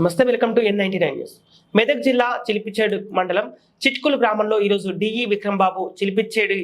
నమస్తే welcome to N ninety nine news. Medak జిల్లా చిలిపిచేడు మండలం చిట్కులు గ్రామంలో ఈరోజు DE Vikram Babu Chilipichedu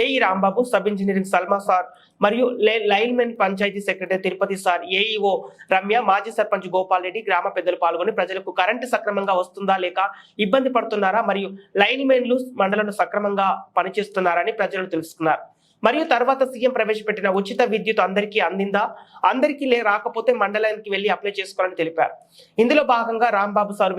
AE Rambabu sub engineering Salma sir మరియు linemen panchayat secretary Tirupati sir AEO Ramya మాజీ సర్పంచ్ గోపాల్ రెడ్డి గ్రామ పెద్దలు పాల్గొని ప్రజలకు కరెంటు సక్రమంగా వస్తుందా లేక ఇబ్బంది పడుతున్నారా మరియు లైన్మెన్లు మండలంలో సక్రమంగా పనిచేస్తున్నారని ప్రజలు తెలుసుకున్నారు. మరియు తర్వాత సీఎం ప్రవేశపెట్టిన ఉచిత విద్యుత్ అందరికీ అందిందా? అందరికీ లే రాకపోతే మండలానికి వెళ్ళి అప్లై చేసుకోవాలని తెలిపారు. ఇందులో భాగంగా రాంబాబు సార్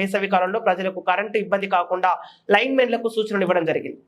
వేసవి కాలంలో ప్రజలకు కరెంటు ఇబ్బంది కాకుండా లైన్ మెన్లకు సూచనలు ఇవ్వడం జరిగింది.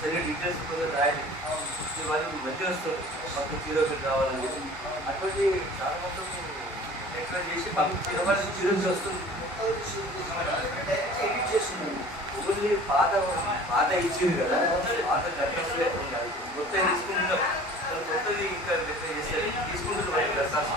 సరే డీటెయిల్స్ కొంచెం రాయాలి వాళ్ళు మధ్య వస్తారు మాకు జీరో కావాలని అటువంటి చాలా మొత్తం చేసి జీరో వస్తుంది. ఓన్లీ పాత పాత ఇచ్చింది కదా. పాత కట్టలే ఉండాలి మొత్తం తీసుకుంటున్నాం. కొత్తది ఇంకా చేస్తారు. తీసుకుంటున్నాం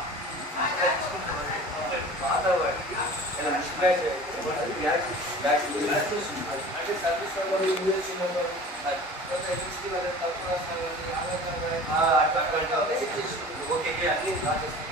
పాత మిస్ అయితే బ్యాక్ బ్యాక్ అంటే సర్వీస్ యూఎస్ నెంబర్ ఓకే అన్ని రాసేస్తాం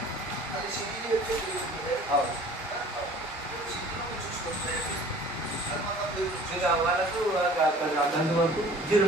ఇంకా వాళ్ళకు అంత వరకు జీరో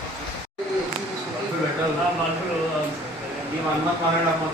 ನೀವು ಅನ್ನ ಕಾರಣಮ್ಮ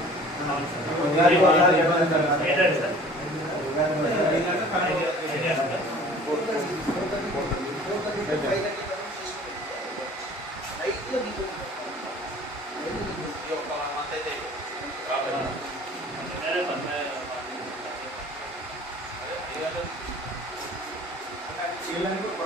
Gracias.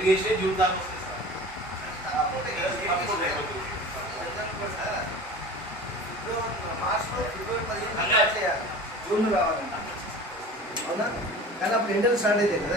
చెప్పాను అది ఇరిగేషన్ జీవితానికి వస్తుంది జూన్ రావాలంట అవునా కానీ అప్పుడు ఎండలు స్టార్ట్ అయితే కదా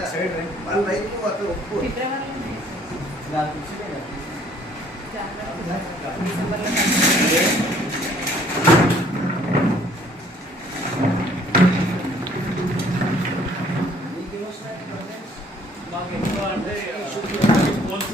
మన రైతు అక్కడ ఒప్పు మీకు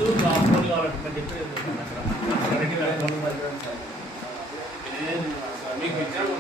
ఫోన్ ఇచ్చాము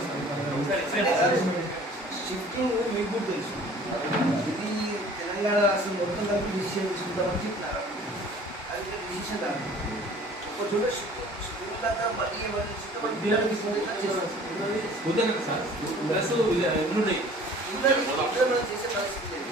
షిఫ్టింగ్ మీకు కూడా తెలుసు. ఇది తెలంగాణ రాష్ట్రం మొత్తం కలిపి విషయం చూద్దామని చెప్పినారు. అది డిసిషన్ రాదు ఒక చోట స్కూల్ దాకా మళ్ళీ చిత్తమని ఉదయం సార్? ఇద్దరు మనం చేసే పరిస్థితి లేదు.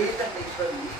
ఏంటంటే ఇబ్బంది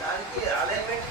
దానికి అలైన్మెంట్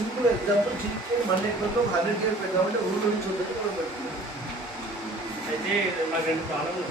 సింపుల్ ఎగ్జాంపుల్ చిన్న మన నెట్వర్క్లో హండ్రెడ్ కేర్ పెడదామంటే ఊళ్ళో నుంచి ఉంటుంది మనం పెడుతున్నాం అయితే మాకు రెండు ప్రాబ్లమ్లు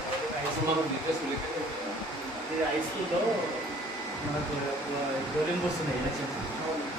ఇది హై స్కూల్లో మనకు పోలింగ్ వస్తున్నాయి ఎలక్షన్స్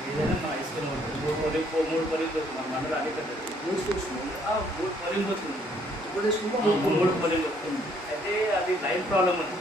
ఏదైనా మన హై స్కూల్లో ఉంటుంది. మూడు పోలింగ్ మూడు పోలింగ్ వస్తుంది మన మండలం పెద్దది. న్యూస్ చూస్తున్నాం ఆ, మూడు పోలింగ్ వస్తుంది ఇప్పుడు స్కూల్లో మూడు పోలింగ్ వస్తుంది అయితే అది లైన్ ప్రాబ్లం ఉంది.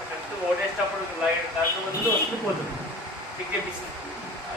కరెక్ట్ ఓటేసేటప్పుడు లైన్ కరెక్ట్ వస్తుంది వస్తుంది పోతుంది చెక్ చేపించిన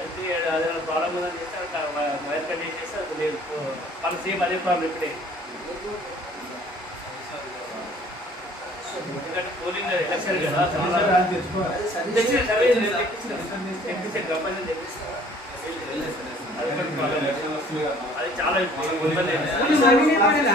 అయితే అదేమైనా ప్రాబ్లం ఉందని చేస్తే అక్కడ వైర్ కట్ చేస్తే అది లేదు. మన సేమ్ అదే ప్రాబ్లం ఇప్పుడే. ఎందుకంటే పోలింగ్ ఎలక్షన్ కదా అది అది చాలా ఇబ్బంది. అయింది.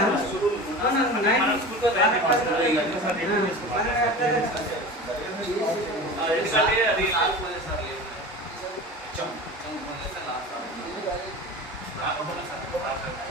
మన